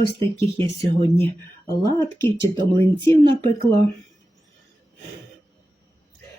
Ось таких я сьогодні оладків чи то млинців напекла.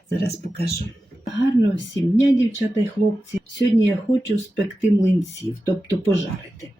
Зараз покажу. Гарно всім дня, дівчата і хлопці. Сьогодні я хочу спекти млинців, тобто пожарити.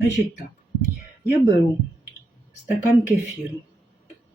Значить так, я беру стакан кефіру.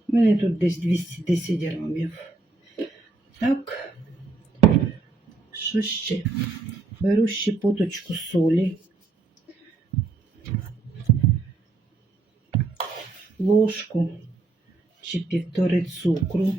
У мене тут десь 210 грамів. Так, що ще? Беру щепоточку солі. Ложку чи півтори цукру,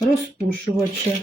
розпушувача,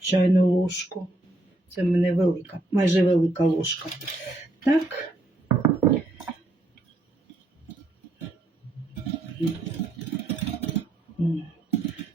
чайну ложку. Це в мене велика, майже велика ложка. Так.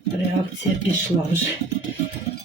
Реакція пішла вже.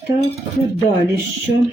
Так, далі що?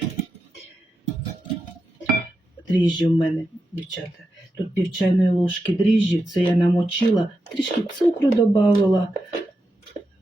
Дріжджі в мене, дівчата. Тут пів чайної ложки дріжджів, це я намочила, трішки цукру додавала,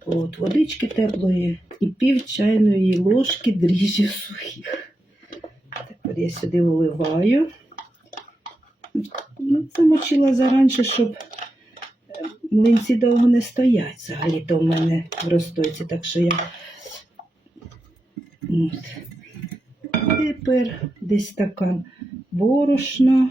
от, водички теплої і пів чайної ложки дріжджів сухих. Тепер я сюди виливаю. Ну, замочила заранше, щоб е, млинці довго не стоять. Взагалі-то в мене в розстойці, так що я. От. Тепер десь стакан борошна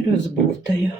і розбовтаю.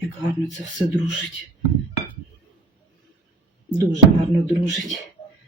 Як гарно це все дружить. Дуже гарно дружить.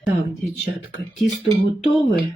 Так, дівчатка, тісто готове.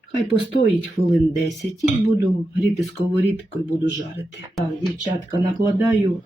Хай постоїть хвилин 10 і буду гріти сковорідкою, буду жарити. Так, дівчатка, накладаю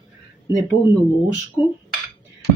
неповну ложку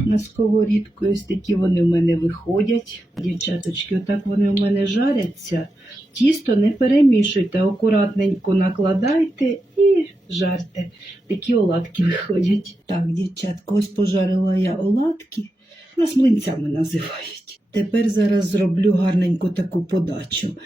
на сковорідку. Ось такі вони в мене виходять. Дівчаточки, отак вони у мене жаряться. Тісто не перемішуйте, акуратненько накладайте і жарте. Такі оладки виходять. Так, дівчатка, ось пожарила я оладки. Нас млинцями називають. Тепер зараз зроблю гарненьку таку подачу.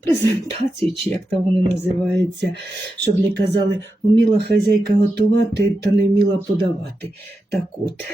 Презентацію, чи як там воно називається, щоб не казали, вміла хазяйка готувати та не вміла подавати. Так от,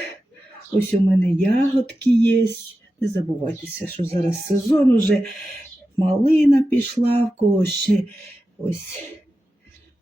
ось у мене ягодки є. Не забувайтеся, що зараз сезон уже малина пішла, в кого ще ось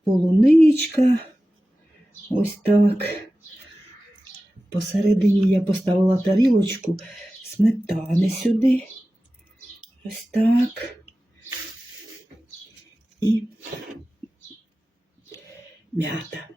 полуничка. Ось так. Посередині я поставила тарілочку сметани сюди. Ось так. І м'ята.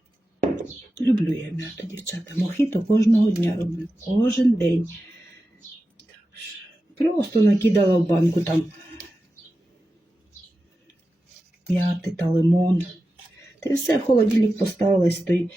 Люблю я м'яту, дівчата. Мохіто кожного дня роблю. Кожен день. Так що Просто накидала в банку там м'яти та лимон. Та й все холодильник поставила, стої,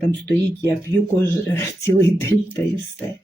там стоїть, я п'ю кожен цілий день та і все.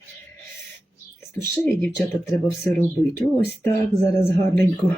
З душею, дівчата, треба все робити. Ось так. Зараз гарненько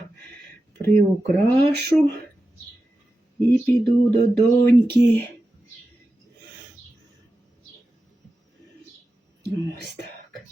приукрашу і піду до доньки. Ось так.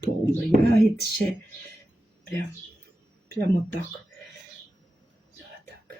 Повно ягід ще. Прям, прямо так. Отак.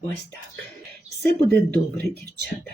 Ось так. Все буде добре, дівчата.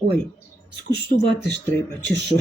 Ой, скуштувати ж треба, чи що?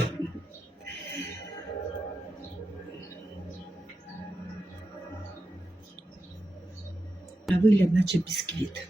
На вигляд, наче бісквіт.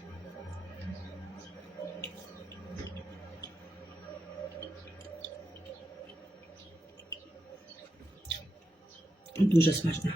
Дуже смачна.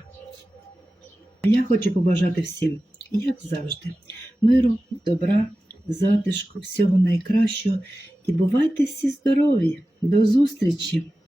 Я хочу побажати всім, як завжди, миру, добра, затишку, всього найкращого. І бувайте всі здорові. До зустрічі!